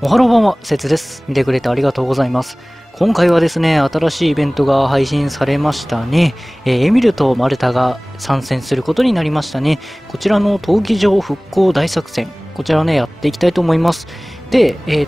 おはろばま、節です。見てくれてありがとうございます。今回はですね、新しいイベントが配信されましたね。えーエミルとマルタが参戦することになりましたね。こちらの闘技場復興大作戦、こちらをね、やっていきたいと思います。で、えー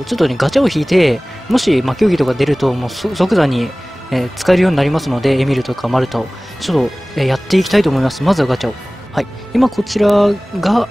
っと、ちょっとね、ガチャを引いて、もし、魔競技とか出ると、もう即座に、えー使えるようになりますので、エミルとかマルタを、ちょっと、えやっていきたいと思います。まずはガチャを。はい。今、こちらが、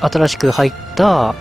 新しく入った、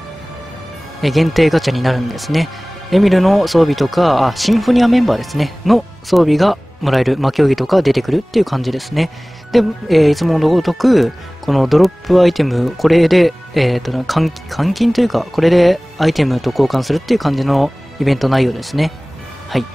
限定ガチャになるんですね。エミルの装備とか、あ、シンフォニアメンバーですね、の装備がもらえる、魔競技とか出てくるっていう感じですね。で、えーいつものごとく、このドロップアイテム、これで、えっ、と、換換金というか、これでアイテムと交換するっていう感じのイベント内容ですね。はい。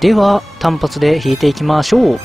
では、単発で引いていきましょう。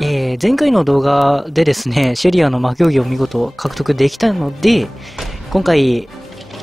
えー前回の動画でですね、シェリアの魔競技を見事獲得できたので、今回、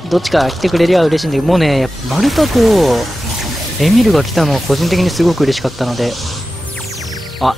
どっちか来てくれりゃ嬉しいんで、もうね、やっぱマルタとエミルが来たのは個人的にすごく嬉しかったので、あ、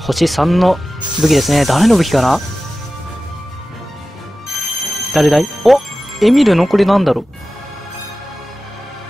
星3の武器ですね。誰の武器かな？誰だい？おエミルのこれなんだろう？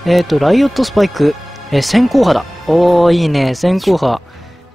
えっ、ー、と、ライオットスパイク、えー先行波だ。おー、いいね。先行波。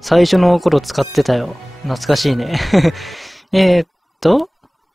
最初の頃使ってたよ。懐かしいね。えっと、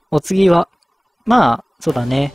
お次は、まあ、そうだね。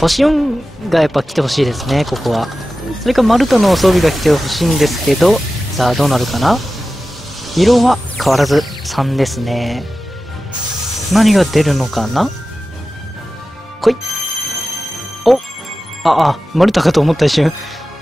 星4がやっぱ来てほしいですね、ここは。それかマルタの装備が来てほしいんですけど、さあどうなるかな色は変わらず3ですね。何が出るのかな来いおあ、あ、マルタかと思った一瞬。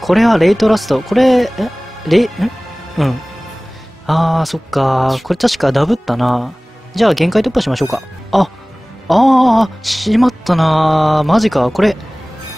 これはレイトラスト。これ、えレイ、んうん。あー、そっか。これ確かダブったな。じゃあ限界突破しましょうか。あ、あー、しまったなー。マジか。これ、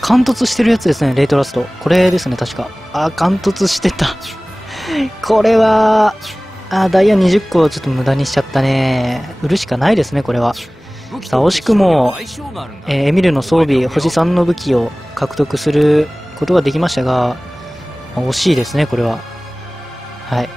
貫突してるやつですね、レイトラスト。これですね、確か。あー、貫突してた。これは、あ、ダイヤ20個ちょっと無駄にしちゃったね。売るしかないですね、これは。さあ惜しくもえーエミルの装備、星3の武器を獲得することができましたが、まあ惜しいですね、これは。はい。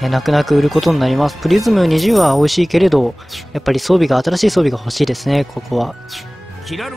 え泣く泣く売ることになります。プリズム20は美味しいけれど、やっぱり装備が、新しい装備が欲しいですね、ここは。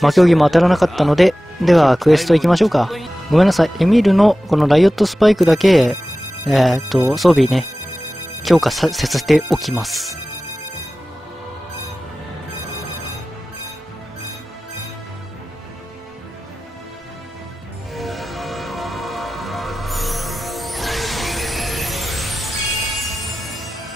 魔競技も当たらなかったので、ではクエスト行きましょうか。ごめんなさい、エミールのこのライオットスパイクだけ、えーっと、装備ね、強化させておきます。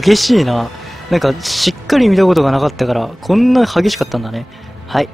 激しいな。なんか、しっかり見たことがなかったから、こんな激しかったんだね。はい。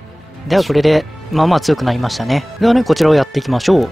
では、これで、まあまあ強くなりましたね。ではね、こちらをやっていきましょう。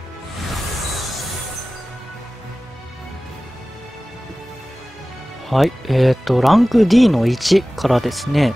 はい。えっ、と、ランク D の1からですね。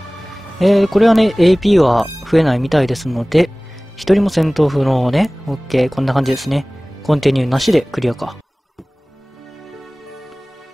えー、これはね、AP は増えないみたいですので、一人も戦闘不能ね。OK。こんな感じですね。コンティニューなしでクリアか。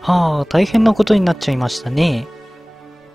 はあ、大変なことになっちゃいましたね。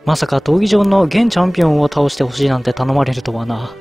まさか闘技場の現チャンピオンを倒してほしいなんて頼まれるとはな。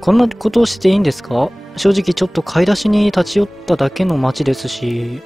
こんなことをしていいんですか？正直ちょっと買い出しに立ち寄っただけの街ですし、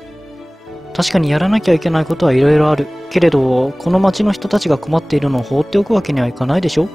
確かにやらなきゃいけないことはいろいろある。けれど、この街の人たちが困っているのを放っておくわけにはいかないでしょ？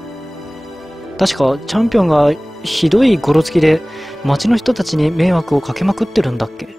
確か、チャンピオンがひどいゴロつきで、街の人たちに迷惑をかけまくってるんだっけ？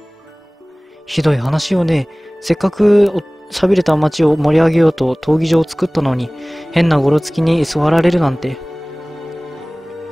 ひどい話をね、せっかくお寂れた街を盛り上げようと闘技場を作ったのに、変なゴロつきに座られるなんて。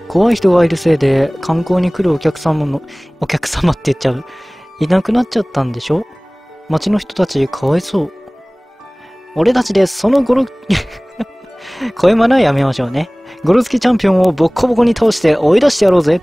怖い人がいるせいで観光に来るお客様の、お客様って言っちゃう。いなくなっちゃったんでしょ？街の人たちかわいそう。俺たちでそのゴロ、声真似はやめましょうね。ゴロつきチャンピオンをボッコボコに倒して追い出してやろうぜ。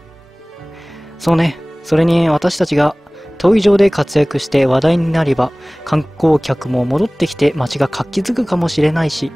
そうね。それに私たちが闘技場で活躍して話題になれば観光客も戻ってきて街が活気づくかもしれないし。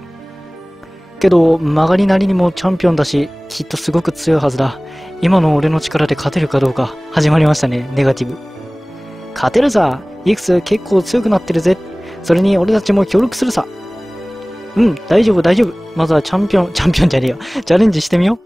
けど曲がりなりにもチャンピオンだしきっとすごく強いはずだ。今の俺の力で勝てるかどうか始まりましたね、ネガティブ。勝てるさ。イクス結構強くなってるぜ。それに俺たちも協力するさ。うん、大丈夫大丈夫。まずはチャンピオン、チャンピオンじゃねえよ。チャレンジしてみよう。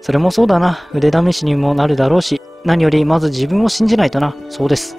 それもそうだな。腕試しにもなるだろうし、何よりまず自分を信じないとな。そうです。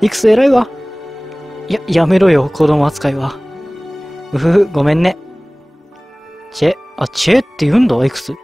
イクス偉いわ。や、やめろよ、子供扱いは。うふふ、ごめんね。チェ、あ、チェって言うんだ、X。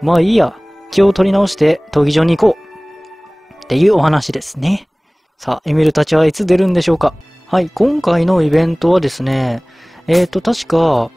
まあいいや。気を取り直して闘技場に行こう。っていうお話ですね。さあ、エミルたちはいつ出るんでしょうかはい、今回のイベントはですね、えーと、確か、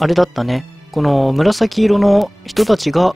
あれだったね。この紫色の人たちが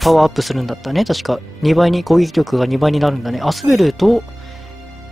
パワーアップするんだったね。確か。2倍に、攻撃力が2倍になるんだね。アスベルと、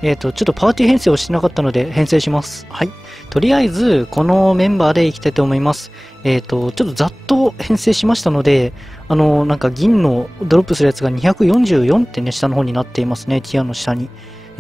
えっ、ー、と、ちょっとパーティー編成をしてなかったので編成します。はい。とりあえず、このメンバーでいきたいと思います。えっ、ー、と、ちょっとざっと編成しましたので、あの、なんか銀のドロップするやつが244ってね、下の方になっていますね。ティアの下に。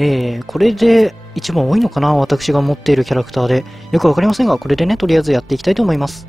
えー、これで一番多いのかな私が持っているキャラクターで。よくわかりませんが、これでね、とりあえずやっていきたいと思います。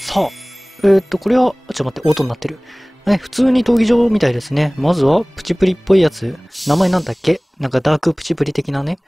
さあ、えー、っと、これは、ちょっと待って、オートになってる。ね、普通に闘技場みたいですね。まずは、プチプリっぽいやつ。名前なんだっけ？なんかダークプチプリ的なね。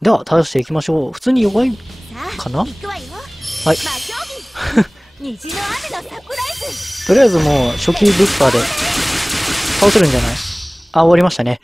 では、倒していきましょう。普通に弱いかな？はい。とりあえずもう、初期ブッパーで倒せるんじゃない？あ、終わりましたね。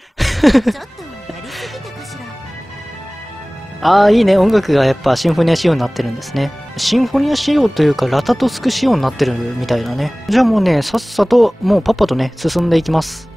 ああ、いいね。音楽がやっぱシンフォニア仕様になってるんですね。シンフォニア仕様というか、ラタトスク仕様になってるみたいだね。じゃあもうね、さっさと、もうパパとね、進んでいきます。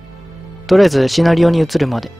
とりあえず、シナリオに移るまで。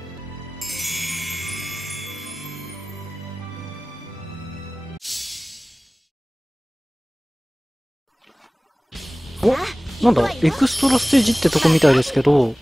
おなんだエクストラステージってとこみたいですけど、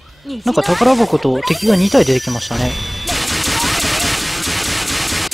なんか宝箱と敵が2体出てきましたね。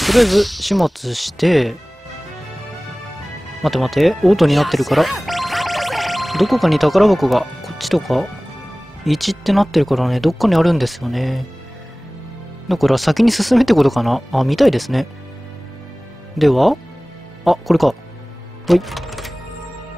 とりあえず始末して、待て待て、オートになってるから、どこかに宝箱が、こっちとか、1ってなってるからね、どっかにあるんですよね。だから先に進めってことかな？あ、見たいですね。では、あ、これか。ほい。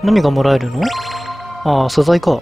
何がもらえるの？ああ、素材か。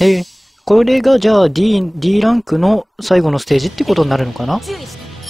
えー、これがじゃあ D、D ランクの最後のステージってことになるのかな？行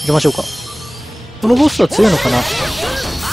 きましょうか。このボスは強いのかな？い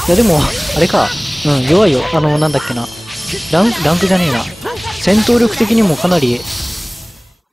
やでも、あれか。うん、弱いよ。あの、なんだっけな。ラン、ランクじゃねえな。戦闘力的にもかなり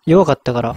弱かったから。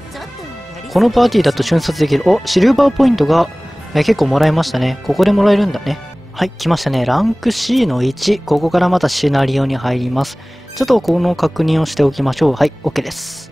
このパーティーだと瞬殺できる。お、シルバーポイントが、え結構もらえましたね。ここでもらえるんだね。はい、来ましたね。ランク C の1。ここからまたシナリオに入ります。ちょっとこの確認をしておきましょう。はい、OK です。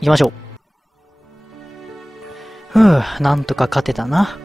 行きましょう。ふぅ、なんとか勝てたな。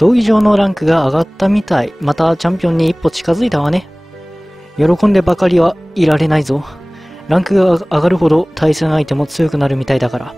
闘技場のランクが上がったみたい。またチャンピオンに一歩近づいたわね。喜んでばかりはいられないぞ。ランクが上がるほど対戦相手も強くなるみたいだから。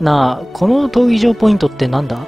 なあ、この闘技場ポイントってなんだ？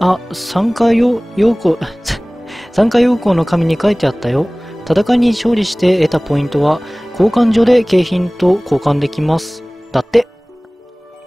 あ、参加用、要項、参加要項の紙に書いてあったよ。戦いに勝利して得たポイントは、交換所で景品と交換できます。だって。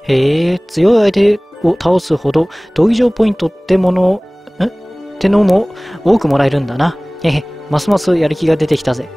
へえ、強い相手を倒すほど、闘技場ポイントってもの、んってのも多くもらえるんだな。へへ、ますますやる気が出てきたぜ。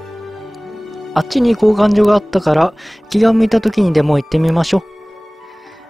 あっちに交換所があったから、気が向いた時にでも行ってみましょう。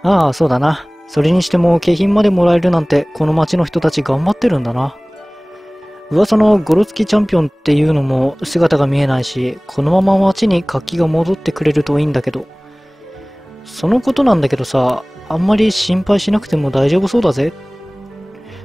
ああ、そうだな。それにしても景品までもらえるなんて、この町の人たち頑張ってるんだな。噂のゴロツキチャンピオンっていうのも姿が見えないし、このまま街に活気が戻ってくれるといいんだけど。そのことなんだけどさ、あんまり心配しなくても大丈夫そうだぜ。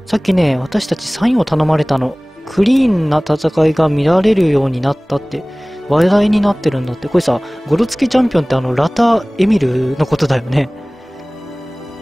さっきね、私たちサインを頼まれたの。クリーンな戦いが見られるようになったって話題になってるんだって。これさ、ゴロツキチャンピオンってあの、ラタ・エミルのことだよね。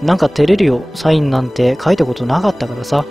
なんか照れるよ。サインなんて書いたことなかったからさ。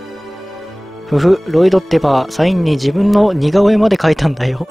ふふ、ロイドってば、サインに自分の似顔絵まで書いたんだよ。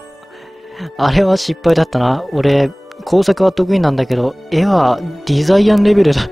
あれは失敗だったな。俺、工作は得意なんだけど、絵はデザイアンレベルだ。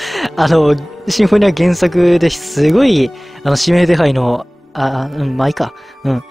あの、シンフォニア原作ですごい、あの、指名手配の、あ、うん、まあいいか。うん。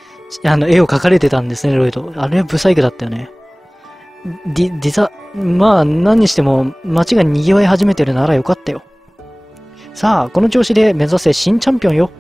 あの、絵を描かれてたんですね、ロイド。あれはブサイクだったよね。ディ、ディザ、まあ、何にしても、街が賑わい始めてるならよかったよ。さあ、この調子で目指せ新チャンピオンよ。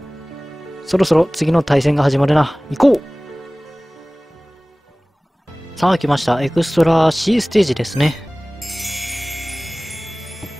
そろそろ次の対戦が始まるな。行こうさあ来ました。エクストラ C ステージですね。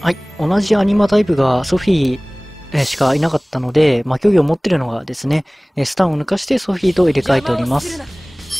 はい。同じアニマタイプがソフィーしかいなかったので、まあ、競技を持ってるのがですね、スタンを抜かしてソフィーと入れ替えております。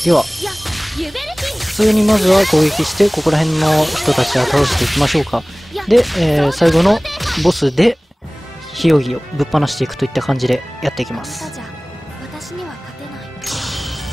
では、普通にまずは攻撃して、ここら辺の人たちは倒していきましょうか。で、えー、最後のボスで、ヒヨギをぶっ放していくといった感じでやっていきます。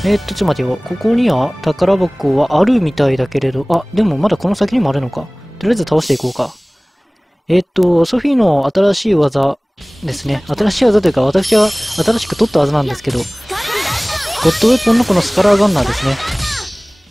えー、っと、ちょっと待てよ。ここには宝箱はあるみたいだけれど、あ、でもまだこの先にもあるのか。とりあえず倒していこうか。えー、と、ソフィーの新しい技ですね。新しい技というか、私は新しく取った技なんですけど、ゴッドウェポンのこのスカラーガンナーですね。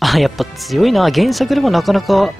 あ、やっぱ強いな。原作でもなかなか、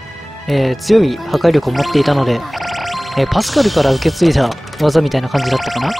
えー、強い破壊力を持っていたので、えー、パスカルから受け継いだ技みたいな感じだったかな。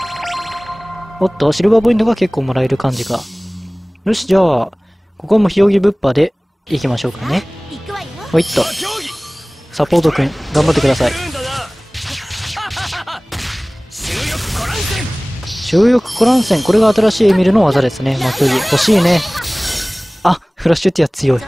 おっと、シルバーポイントが結構もらえる感じか。よし、じゃあ、ここもひよぎぶっぱで行きましょうかね。ほいっと。サポートくん、頑張ってください。収翼コラン戦。これが新しいエミルの技ですね。まあ、競技。欲しいね。あ、フラッシュティア強い。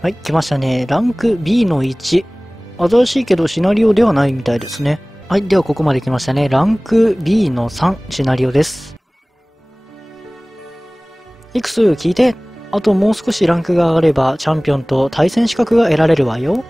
はい、来ましたね。ランク B の1。新しいけどシナリオではないみたいですね。はい、ではここまで来ましたね。ランク B の3シナリオです。いくつ聞いて？あともう少しランクが上がればチャンピオンと対戦資格が得られるわよ。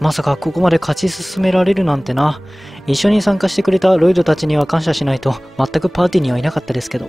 まさかここまで勝ち進められるなんてな。一緒に参加してくれたロイドたちには感謝しないと全くパーティーにはいなかったですけど。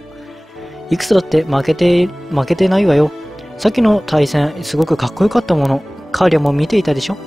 いくつだって負けて、負けてないわよ。さっきの対戦、すごくかっこよかったもの。カーリャも見ていたでしょ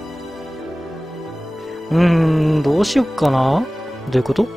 うーん、どうしよっかなどういうこと？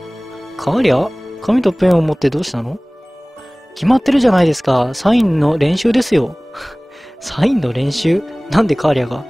カーリャ？紙とペンを持ってどうしたの？決まってるじゃないですか。サインの練習ですよ。サインの練習？なんでカーリャが？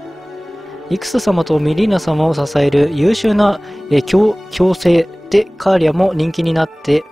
イクス様とミリーナ様を支える優秀な、え強、制でカーリャも人気になって、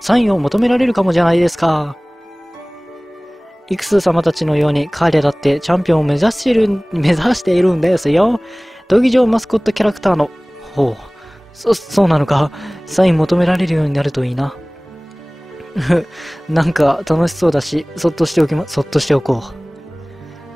サインを求められるかもじゃないですか。イクス様たちのようにカーリャだってチャンピオンを目指している、目指しているんですよ。闘技場マスコットキャラクターの、ほう。そ、そうなのか。サイン求められるようになるといいな。なんか楽しそうだし、そっとしておきま、そっとしておこう。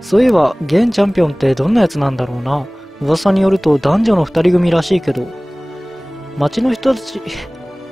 そういえば、現チャンピオンってどんなやつなんだろうな。噂によると男女の二人組らしいけど。街の人たち、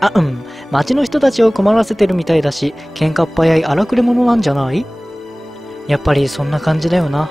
あ、うん。街の人たちを困らせてるみたいだし、喧嘩っ早い荒くれ者なんじゃない？やっぱりそんな感じだよな。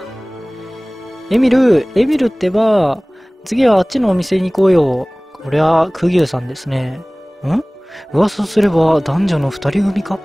エミル、エミルってば、次はあっちのお店に行こうよ。これは、クギュウさんですね。ん？噂すれば男女の二人組か？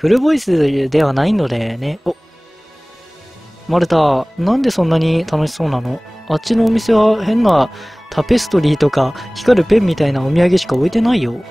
フルボイスではないのでね。お、マルタ、なんでそんなに楽しそうなの？あっちのお店は変なタペストリーとか光るペンみたいなお土産しか置いてないよ。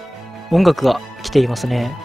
音楽が来ていますね。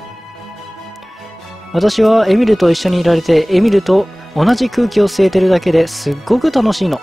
私はエミルと一緒にいられて、エミルと同じ空気を吸えてるだけですっごく楽しいの。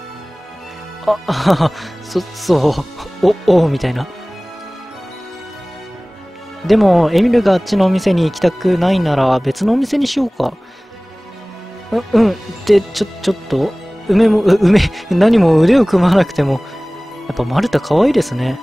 あ、あそ、そう、お、お、みたいな。でも、エミルがあっちのお店に行きたくないなら別のお店にしようか。う、うん。で、ちょ、ちょっと、梅も、梅、何も腕を組まなくても、やっぱマルタ可愛いですね。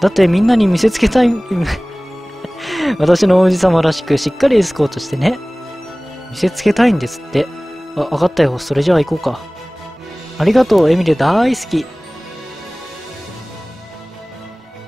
だってみんなに見せつけたい、私の王子様らしくしっかりエスコートしてね。見せつけたいんですって。あ、わかったよ。それじゃあ行こうか。ありがとう、エミル大好き。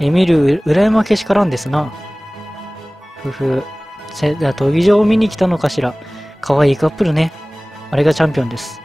エミル、裏山けしからんですな。ふふ。せ、じゃあ、闘技場を見に来たのかしら。かわいカップルね。あれがチャンピオンです。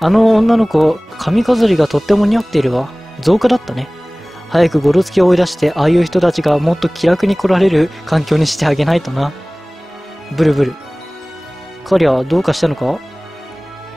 あの女の子、髪飾りがとっても似合っているわ。増加だったね。早くゴロつきを追い出して、ああいう人たちがもっと気楽に来られる環境にしてあげないとな。ブルブル。カリア、どうかしたのか？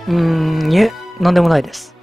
うーん、いえ、なんでもないです。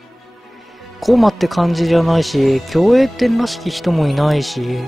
コーマって感じじゃないし、競泳店らしき人もいないし、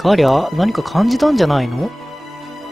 カーリャ何か感じたんじゃないの？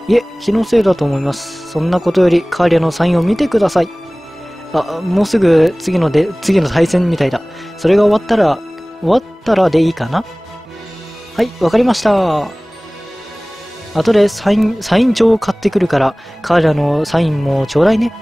いえ、気のせいだと思います。そんなことより、カーリャのサインを見てください。あ、もうすぐ次ので、次の対戦みたいだ。それが終わったら、終わったらでいいかな？はい、わかりました。後でサイン、サイン帳を買ってくるから、カーリャのサインもちょうだいね。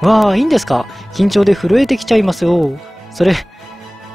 わあ、いいんですか？緊張で震えてきちゃいますよ。それ、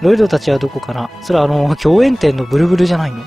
ロイドたちはどこかな？それあの、共演店のブルブルじゃないの？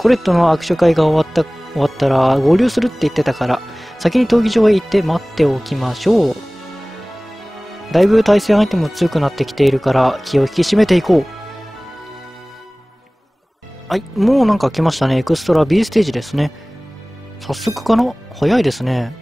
コレットの握手会が終わった、終わったら合流するって言ってたから、先に闘技場へ行って待っておきましょう。だいぶ対戦相手も強くなってきているから気を引き締めていこう。はい、もうなんか来ましたね。エクストラ B ステージですね。早速かな？早いですね。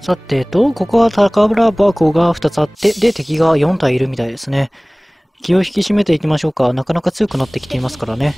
さてと、ここは高ブラバーコーが2つあって、で、敵が4体いるみたいですね。気を引き締めていきましょうか。なかなか強くなってきていますからね。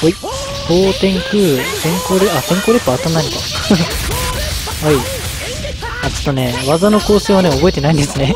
ほい。蒼天空、先行レ、あ、先行レッパー当たんないのか。はい。あ、ちょっとね、技の構成はね、覚えてないんですね。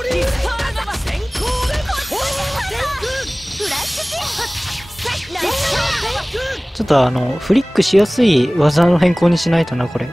ちょっとあの、フリックしやすい技の変更にしないとな、これ。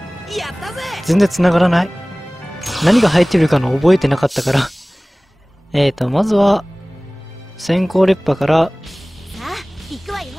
全然繋がらない。何が入ってるかの覚えてなかったから。えーと、まずは、先行烈波から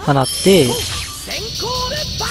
放って、先行列波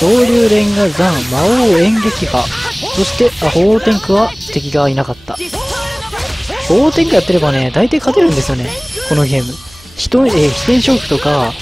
恐竜レンガ山、魔王演劇派。そして、あ、鳳凰天空は敵がいなかった。鳳凰天空やってればね、大体勝てるんですよね。このゲーム。人、えー、飛天勝負とか、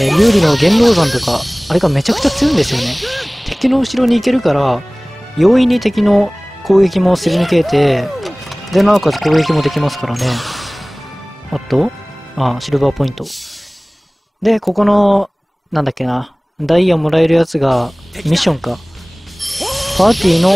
えー、有利の元老山とか、あれがめちゃくちゃ強いんですよね。敵の後ろに行けるから、容易に敵の攻撃もすり抜けて、で、なおかつ攻撃もできますからね。あと、あ、シルバーポイント。で、ここの、なんだっけな、ダイヤもらえるやつが、ミッションか。パーティーの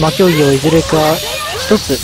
魔競技をいずれか一つ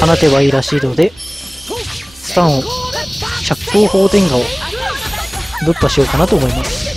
放てばいいらしいので、スタンを、釈光法天下をぶっ破しようかなと思います。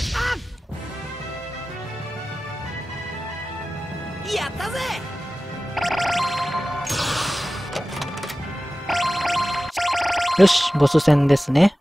よし、ボス戦ですね。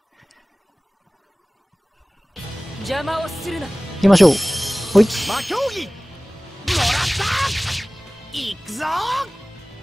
邪魔をするな。行きましょう。ほい。魔競技。もらった。行くぞ。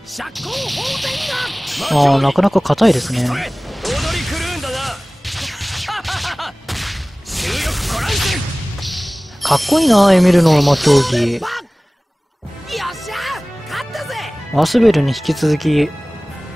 釈光法天あー、なかなか硬いですね。踊り狂うんだな。収力コラン戦かっこいいな、エミルの魔競技。よっしゃ。勝ったぜ。アスベルに引き続き、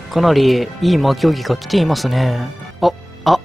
かなりいい魔競技が来ていますね。あ、あ、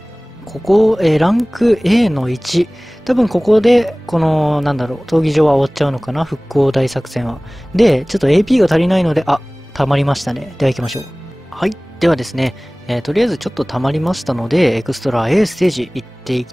ここ、えーランク A の1。多分ここで、この、なんだろう、闘技場は終わっちゃうのかな？復興大作戦は。で、ちょっと AP が足りないので、あ、溜まりましたね。では行きましょう。はい。ではですね、えーとりあえずちょっと溜まりましたので、エクストラ A ステージ行ってい、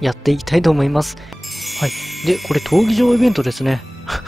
やっていきたいと思います。はい。で、これ闘技場イベントですね。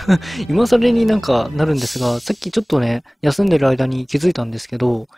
今更になんかなるんですが、さっきちょっとね、休んでる間に気づいたんですけど、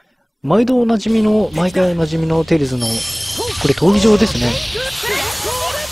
毎度おなじみの、毎回おなじみのテイルズの、これ闘技場ですね。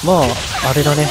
まあ、あれだね。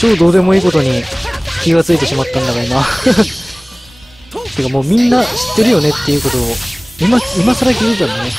超どうでもいいことに気がついてしまったんだが今。てかもうみんな知ってるよねっていうことを、今、今更気づいたんね。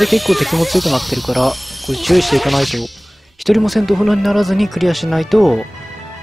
で、結構敵も強くなってるから、これ注意していかないと、一人も戦闘不能にならずにクリアしないと、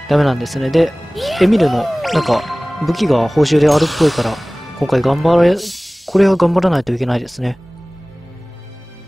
ダメなんですね。で、エミルの、なんか、武器が報酬であるっぽいから、今回頑張れ、これは頑張らないといけないですね。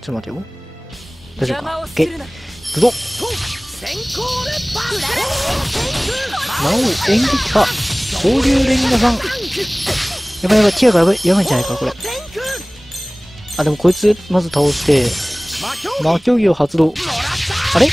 ちょっと待てよ。大丈夫か ?OK。るな行くぞ先行列波魔王演劇派恐竜レンガさんやばいやばい、ティアがやばい、やばいんじゃないか、これ。あ、でもこいつ、まず倒して、魔競技を発動。あれ？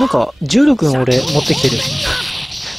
なんか、重力俺持ってきてる。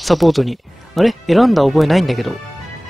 サポートに。あれ？選んだ覚えないんだけど。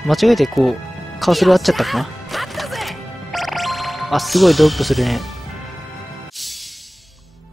間違えてこう、カーソル合っちゃったかな？あ、すごいドロップするね。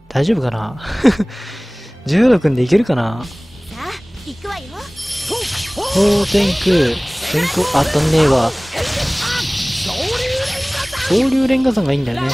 大丈夫かな？重力でいけるかな？さあ行くわよ蒼天空、先行、あ、当たんねえわ。恐竜レンガ山がいいんだよね。あ、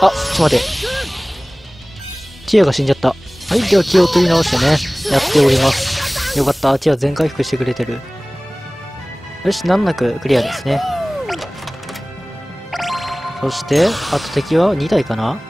ちょっと待って。ティアが死んじゃった。はい、では気を取り直してね、やっております。よかった、ティア全回復してくれてる。よし、難なくクリアですね。そして、あと敵は2体かな？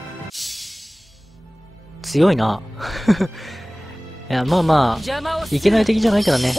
強いな。いや、まあまあ、いけない敵じゃないからね。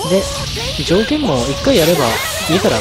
で、条件も1回やればいいから、あ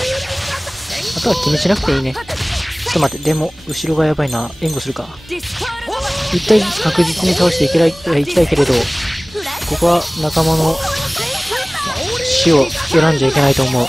とは気にしなくていいね。ちょっと待って、でも、後ろがやばいな。援護するか。ディスパールド一体確実に倒していけない、いきたいけれど、ここは仲間の死を選んじゃいけないと思う。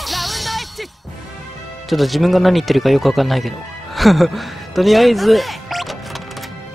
っと自分が何言ってるかよくわかんないけど。とりあえず、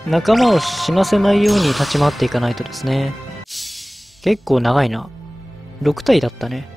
仲間を死なせないように立ち回っていかないとですね。結構長いな。6体だったね。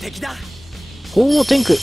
敵だ鳳凰天空ち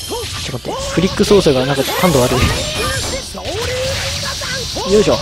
ょっと待って。フリック操作がなんか感度悪い。よいしょ。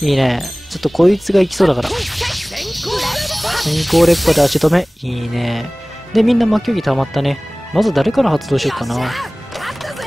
いいね。ちょっとこいつが行きそうだから。先行列波先行烈波で足止め。いいね。で、みんな魔球技溜まったね。まず誰から発動しようかな？勝ったぜ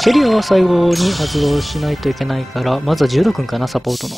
チェリアは最後に発動しないといけないから、まずはジュード君かな、サポートの。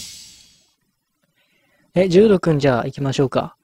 え、ジュード君じゃあ行きましょうか。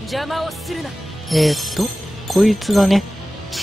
邪魔をするなえー、っと、こいつだね。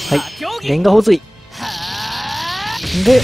はい。レンガ補水。はで、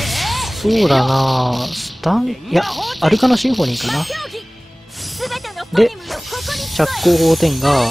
そうだなスタン、いや、アルカナシンフォニーかな。で着工法天が、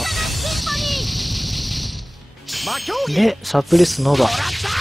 で、サプレスノバ。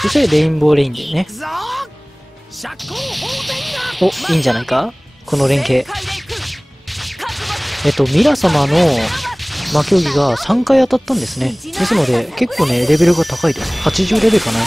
そしてレインボーレインでねお、いいんじゃないか？この連携。えっと、ミラ様の魔競技が3回当たったんですね。ですので、結構ね、レベルが高いです。80レベルかな。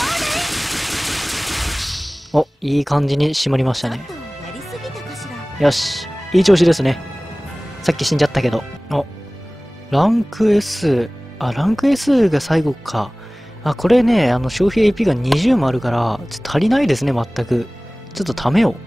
お、いい感じに締まりましたね。よし。いい調子ですね。さっき死んじゃったけど。お、ランク S。あ、ランク S が最後か。あ、これね、あの、消費 AP が20もあるから、ちょっと足りないですね、全く。ちょっとためよう。